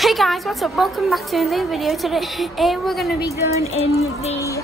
Hey guys, what's up? Welcome back to another video. Today eh, we're going to be going in the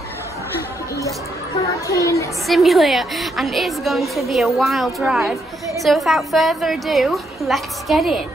Hurricane Simulator and it is going to be a wild ride. So without further ado, let's get in.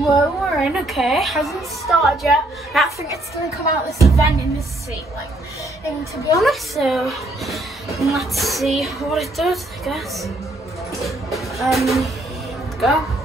Well, we're in, okay. Hasn't started yet. I think it's going to come out this event in this seat, like, and to be honest, so let's see what it does, I guess. Um, go.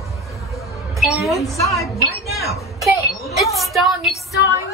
Get inside right now. Okay, it's starting, it's starting.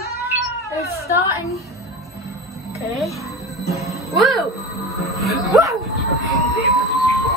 It's starting. Okay. Whoa! Whoa!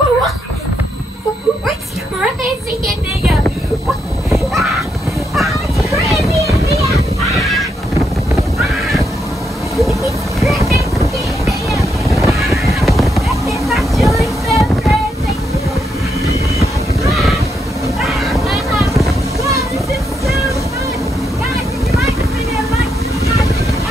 Whoa! It's crazy in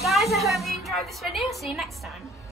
guys, I hope you enjoyed this video. See you next time.